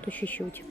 Тут чуть-чуть.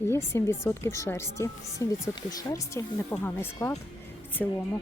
Є 7% шерсті. 7% шерсті, непоганий склад в цілому.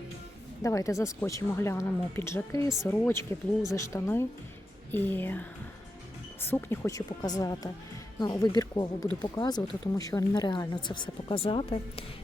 Давайте заскочимо, глянемо піджаки, сорочки, блузи, штани. І сукні хочу показати. Ну, вибірково буду показувати, тому що нереально це все показати.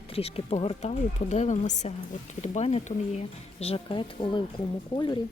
Трішки погортаю, подивимося. От від Benetton є жакет у оливковому кольорі.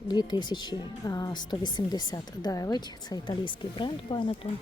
2189. Це італійський бренд Benetton.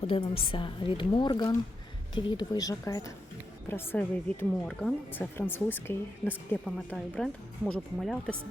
Подивимося від Morgan, твідовий жакет. Красивий від Morgan. Це французький, наскільки я пам'ятаю бренд, можу помилятися.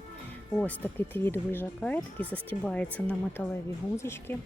Ось такий твідовий жакет, який застібається на металеві гузички,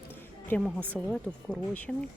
прямого силуету вкорочений.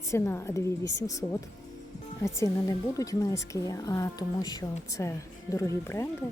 Ціна 2800. А ціни не будуть низькі, а тому що це дорогі бренди.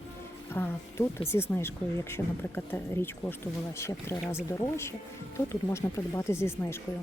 А тут зі знижкою, якщо, наприклад, річ коштувала ще в три рази дорожче, то тут можна придбати зі знижкою.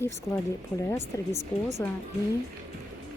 І в складі поліестер, віскоза і,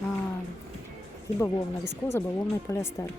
а, і бавовна. Віскоза, бавовна і поліестер.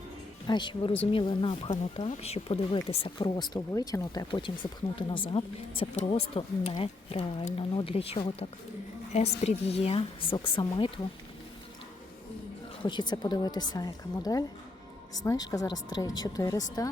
А щоб ви розуміли, напхано так, що подивитися, просто витягнути, а потім запхнути назад. Це просто нереально. Ну для чого так? Еспрід'є з оксамиту. Хочеться подивитися, яка модель. Знижка зараз 3400.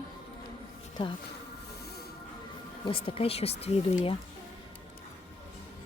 Так. Ось таке щось твідує.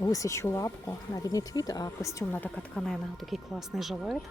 Гусячу лапку, навіть не твід, а костюмна така тканина. Такий класний жилет.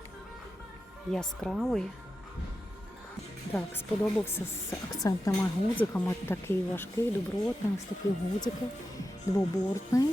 Яскравий. Так, сподобався з акцентними гудзиками. Такий важкий, добротний, ось такі гудзики, двобортний.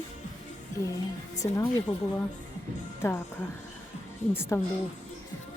І ціна його була так. Інстанбул.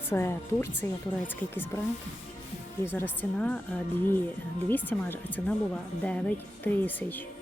Це Турція, турецький якийсь бренд. І зараз ціна е, 200 майже, а ціна була 9 тисяч.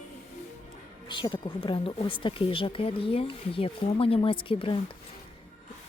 Ще такого бренду. Ось такий жакет є. Є кома німецький бренд.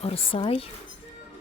Орсай.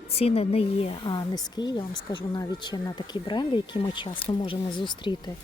Ціни не є а, низькі, я вам скажу навіть ще на такі бренди, які ми часто можемо зустріти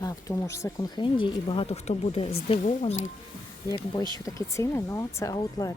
в тому ж секонд-хенді, і багато хто буде здивований, якби що такі ціни, але це аутлет.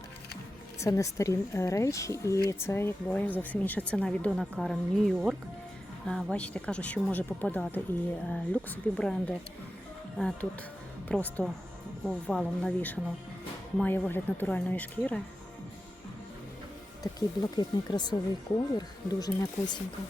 Це не старі е, речі, і це якби зовсім інша ціна від Дона Карен Нью-Йорк. Бачите, кажуть, що може попадати і е, люксові бренди. Тут просто валом навішано. Має вигляд натуральної шкіри. Такий блакитний красивий колір, дуже м'якусінько.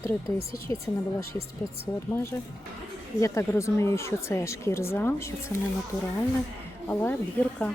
3 тисячі, ціна була 6500 майже. Я так розумію, що це шкірза, що це не натуральне, але бірка,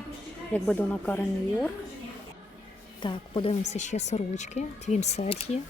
якби до Накара Нью-Йорк. Так, подивимося ще сорочки. Set є.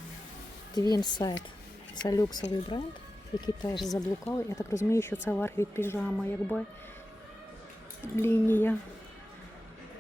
Set – це люксовий бренд, який теж заблукав. Я так розумію, що це верх від піжами, якби лінія.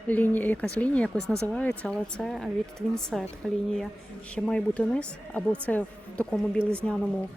Лінія, якась лінія якось називається, але це від Twinset лінія. Ще має бути низ, або це в такому білизняному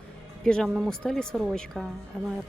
піжамному стилі сорочка. Вона як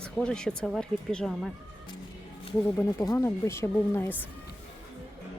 схоже, що це верх від піжами. Було би непогано, якби ще був низ.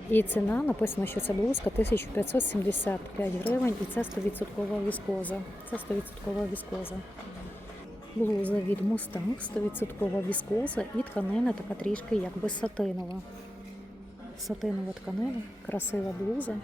І ціна написано, що це блузка 1575 гривень, і це 100% віскоза. Це 100% віскоза. Блуза від Mustang, 100% віскоза і тканина така трішки якби сатинова. Сатинова тканина, красива блуза.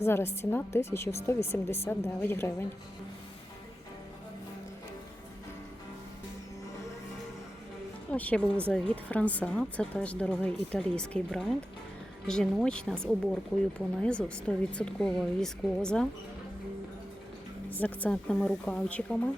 Зараз ціна 1189 гривень. Ще блуза від Франса. Це теж дорогий італійський бренд. Жіночна з оборкою понизу, 100% віскоза з акцентними рукавчиками.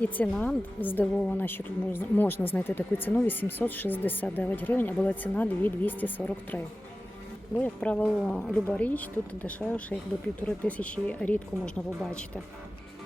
І ціна здивована, що тут можна, знайти таку ціну 869 гривень, а була ціна 2243. Бо, як правило, люба річ тут дешевше, якби півтори тисячі рідко можна побачити.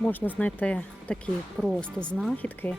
Можна знайти такі просто знахідки.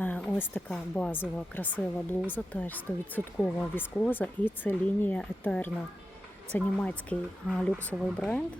Е, Ось така базова красива блуза, теж 100% віскоза, і це лінія Етерна. Це німецький е, люксовий бренд.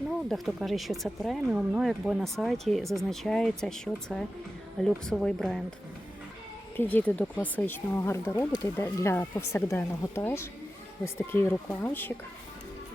Ну, дехто каже, що це преміум, але якби на сайті зазначається, що це люксовий бренд. Підійде до класичного гардеробу, то йде для повсякденного теж. Ось такий рукавчик.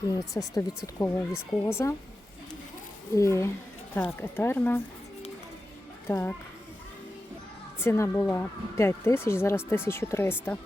І це 100% віскоза. І так, етерна. Так. Ціна була 5 тисяч, зараз 1300.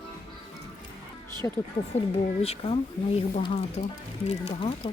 Що тут по футболочкам? Ну їх багато. Їх багато.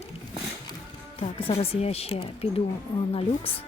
Так, зараз я ще піду е, на люкс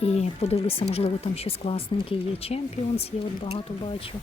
і подивлюся, можливо, там щось класненьке є. Champions є, от багато бачу.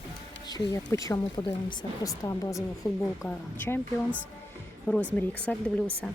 Ще є по чому подивимося. Проста базова футболка Champions. Розмір XL дивлюся.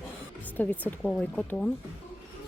100% котон.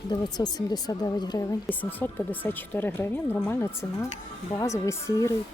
979 гривень, 854 гривні. Нормальна ціна. Базовий сірий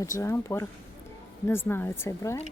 джемпер. Не знаю цей бренд.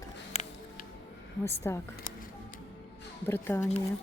Ось так. Британія.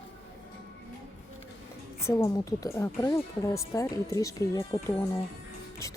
В цілому тут е, крил, поліестер і трішки є котону.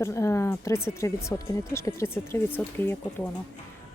Е, 33%, не трішки, 33% є котону.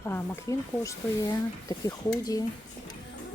А Маквін коштує такі худі.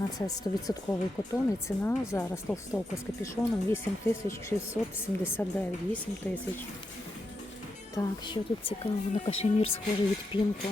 А це 100% котон і ціна зараз толстовка з капюшоном 8679, 8 тисяч. Так, що тут цікаво? На кашемір схожий від Пінко.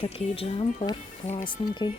Такий джемпер, класненький.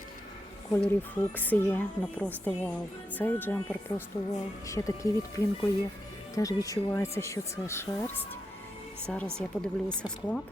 Кольорі фуксії, ну просто вау. Цей джемпер просто вау. Ще такий від Пінко є. Теж відчувається, що це шерсть. Зараз я подивлюся склад.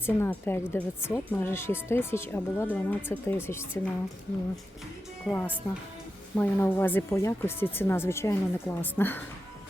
Ціна 5900, майже 6 тисяч, а була 12 тисяч ціна. Класна. Маю на увазі по якості, ціна, звичайно, не класна.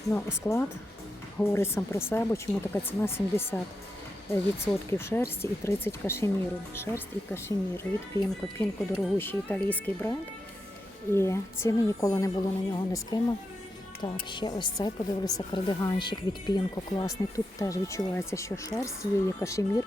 Ну, склад говорить сам про себе, чому така ціна 70 відсотків шерсті і 30 кашеміру. Шерсть і кашемір від Пінко. Пінко дорогущий італійський бренд. І ціни ніколи не було на нього низькими. Так, ще ось цей подивлюся кардиганчик від Пінко. Класний. Тут теж відчувається, що шерсть є, є кашемір.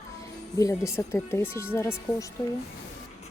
Біля 10 тисяч зараз коштує.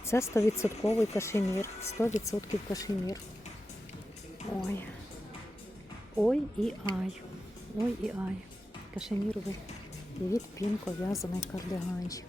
Це 100% кашемір. 100% кашемір. Ой. Ой і ай. Ой і ай. Кашеміровий. І від Пінко в'язаний кардиганчик.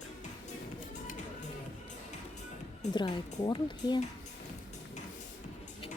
Драйкорн є.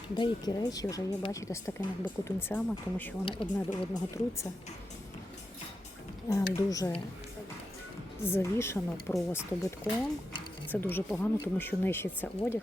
Деякі речі вже є, бачите, з такими якби тому що вони одне до одного труться. Е, Дуже завішано просто битком. Це дуже погано, тому що нищиться одяг.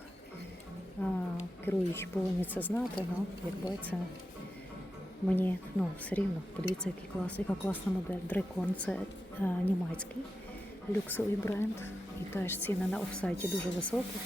Керуючі повинні це знати, але якби це мені ну, все рівно. Подивіться, який клас, яка класна модель. Дрейкон це е, німецький люксовий бренд. І теж ціни на офсайті дуже високі.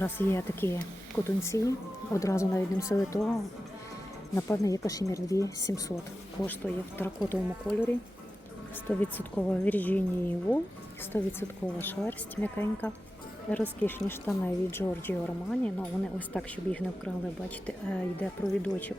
Раз є такі котунці, одразу навіть не мсили того. Напевно, є кашемір 2700. Коштує в теракотовому кольорі. 100% Virginia Wool, 100% шерсть м'якенька. Розкішні штани від Giorgio Armani. Ну, вони ось так, щоб їх не вкрали. Бачите, е, йде провідочок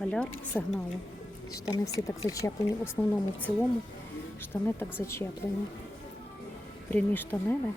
алярм сигналу. Штани всі так зачеплені. В основному в цілому штани так зачеплені. Прямі штанини.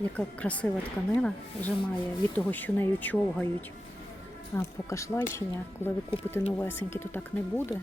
Яка красива тканина вже має від того, що нею човгають а, покашлачення. Коли ви купите новесенькі, то так не буде.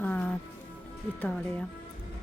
А, Італія.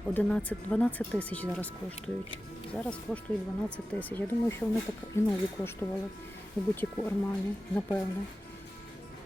11, 12 тисяч зараз коштують. Зараз коштують 12 тисяч. Я думаю, що вони так і нові коштували у бутіку Армані, напевно.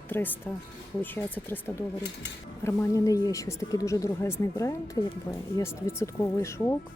300, виходить, 300 доларів. Армані не є щось такий дуже дорогезний бренд, якби є 100% шовк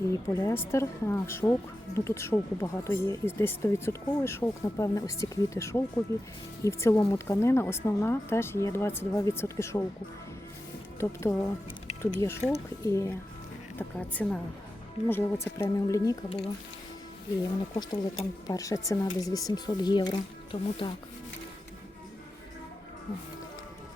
і поліестер, шовк. Ну тут шовку багато є. І десь 100% шовк, напевне, ось ці квіти шовкові. І в цілому тканина основна теж є 22% шовку. Тобто тут є шовк і така ціна. Можливо, це преміум лінійка була. І вони коштували там перша ціна десь 800 євро. Тому так.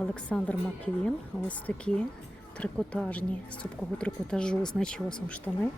Олександр Маквін. Ось такі трикотажні з цупкого трикотажу з начосом штани.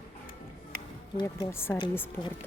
Якби серії спорт.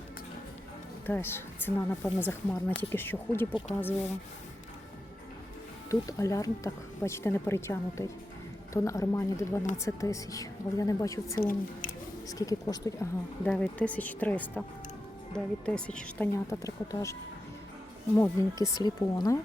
Теж ціна, напевно, захмарна, тільки що худі показувала. Тут алярм, так, бачите, не перетягнутий. То на Армані до 12 тисяч. Але я не бачу в цілому, скільки коштують. Ага, 9 тисяч 300. 9 тисяч штанята трикотаж. Модненькі сліпони.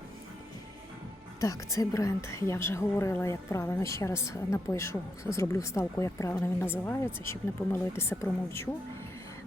Так, цей бренд, я вже говорила, як правильно. Ще раз напишу, зроблю вставку, як правильно він називається, щоб не помилитися, промовчу.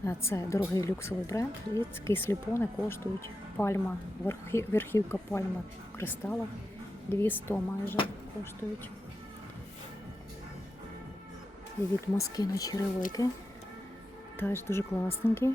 Е, Це дорогий люксовий бренд. І такі сліпони коштують пальма, верхівка пальми в кристалах. 200 майже коштують. Від Москіна черевики. Теж дуже класненькі.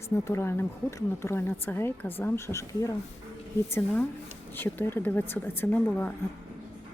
З натуральним хутром, натуральна цегейка, замша, шкіра. І ціна 4900, а ціна була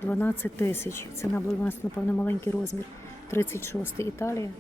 12 тисяч. Ціна була у нас, напевно, маленький розмір. 36 Італія.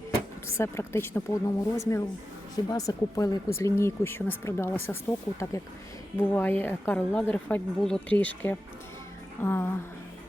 Все практично по одному розміру. Хіба закупили якусь лінійку, що не спродалося стоку, так як буває Карл Лагерфельд було трішки.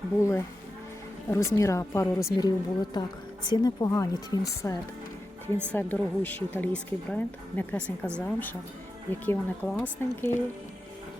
Були розміра, пару розмірів було так. ці непогані твінсет. Твінсет дорогущий італійський бренд, м'якесенька замша, які вони класненькі.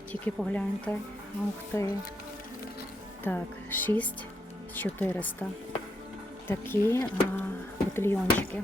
Тільки погляньте. Ух ти. Так, 6400. Такі а, батальйончики.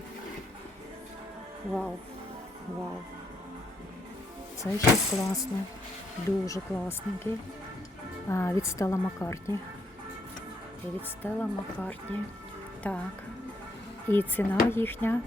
Вау. Вау. Це щось класне. Дуже класненький. Від Стела Маккартні. Від Стела Маккартні. Так. І ціна їхня.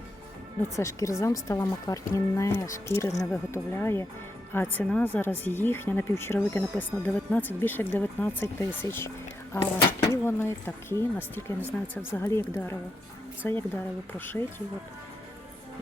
Ну це шкірзам Стела Маккартні не шкіри не виготовляє. А ціна зараз їхня на півчеревики написано 19, більше як 19 тисяч. А важкі вони такі, настільки я не знаю, це взагалі як дерево. Це як дерево прошиті. От.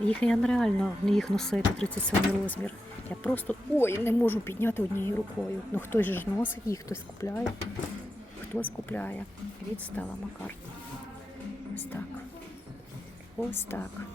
Їх я нереально їх носити 37 розмір. Я просто ой, не можу підняти однією рукою. Ну хтось ж носить їх, хтось купляє. Хтось купляє. Від Стела Маккартні. Ось так. Ось так.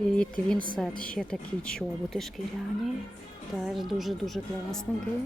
І Вінсет ще такі чоботи шкіряні. Теж дуже-дуже класненькі.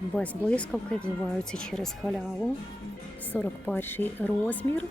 Без блискавки відбуваються через халяву. 41 розмір.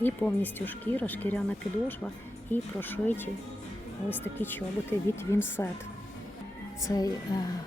І повністю шкіра, шкіряна підошва і прошиті ось такі чоботи від Вінсет. Цей е,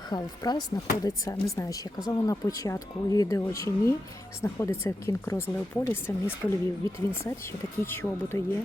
half price знаходиться, не знаю, чи я казала на початку відео чи ні. Знаходиться в Cross Леополіс, це місто Львів. Від Вінсет ще такі чоботи є.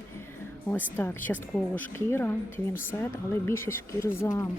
Ось так, частково шкіра, твінсет, але більше шкір зам.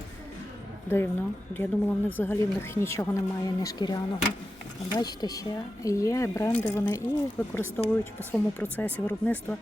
Дивно. Я думала, в них взагалі в них нічого немає, не шкіряного. Бачите, ще є бренди, вони і використовують по своєму процесі виробництва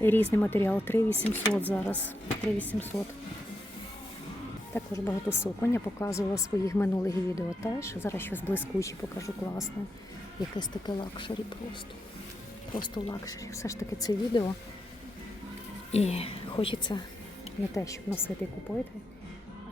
різний матеріал. 3800 зараз. 3800. Також багато суконь. Показувала своїх минулих відео теж. Зараз щось блискуче покажу класне. Якесь таке лакшері просто. Просто лакшері. Все ж таки це відео. І хочеться не те, щоб носити і купити,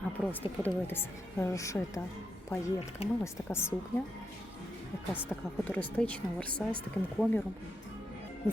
а просто подивитися. Розшита паєтками. Ось така сукня. Якась така футуристична, версай з таким коміром.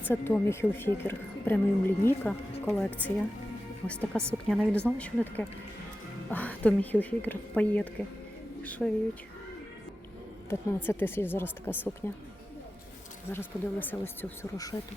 Це Томі Хілфікер, преміум лінійка, колекція. Ось така сукня. Я навіть знала, що вони таке. Томі Хілфікер, паєтки шиють. 15 тисяч зараз така сукня. Зараз подивлюся ось цю всю розшиту.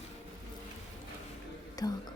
Так.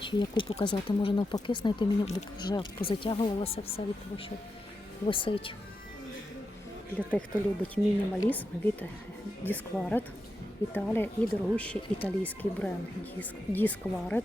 Чи яку показати? Може навпаки знайти мені вже позатягувалося все від того, що висить. Для тих, хто любить мінімалізм від Disquaret. Італія і дорогущий італійський бренд Disquaret.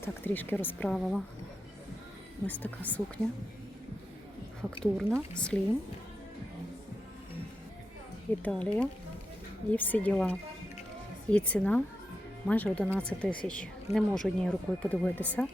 Так, трішки розправила. Ось така сукня. Фактурна, слім. Італія. І всі діла. І ціна майже 11 тисяч. Не можу однією рукою подивитися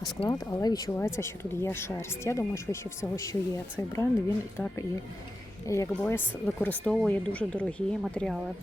на склад, але відчувається, що тут є шерсть. Я думаю, швидше всього, що є. Цей бренд він і так і як якби використовує дуже дорогі матеріали.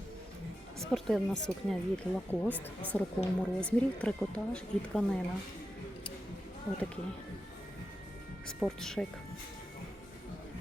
Спортивна сукня від Lacoste в 40 розмірі, трикотаж і тканина. Отакий спортшик.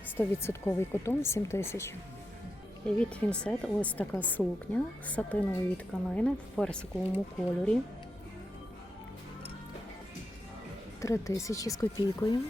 100% котон 7 тисяч. Від Вінсет ось така сукня з сатинової тканини в персиковому кольорі. 3 тисячі з копійкою.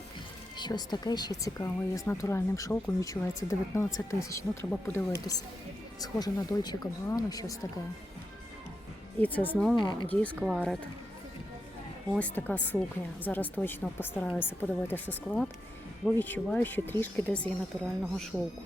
Щось таке ще цікаве. З натуральним шовком відчувається 19 тисяч. Ну, треба подивитися. Схоже на Dolce Gabbana, щось таке. І це знову Disquaret. Ось така сукня. Зараз точно постараюся подивитися склад, бо відчуваю, що трішки десь є натурального шовку.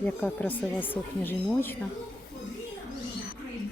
Яка красива сукня жіночна.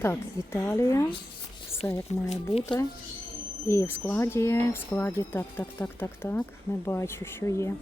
Так, Італія. Все як має бути. І в складі, в складі, так, так, так, так, так. Не бачу, що є.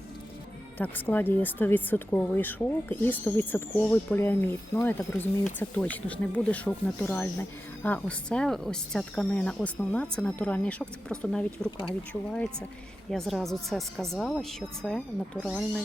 Так, в складі є 100% шовк і 100% поліамід. Ну, я так розумію, це точно ж не буде шовк натуральний. А ось це, ось ця тканина основна, це натуральний шовк, це просто навіть в руках відчувається. Я зразу це сказала, що це натуральний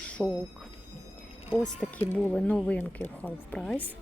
шовк. Ось такі були новинки в Half Price.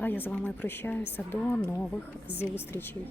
А я з вами прощаюся до нових зустрічей,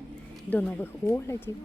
до нових оглядів.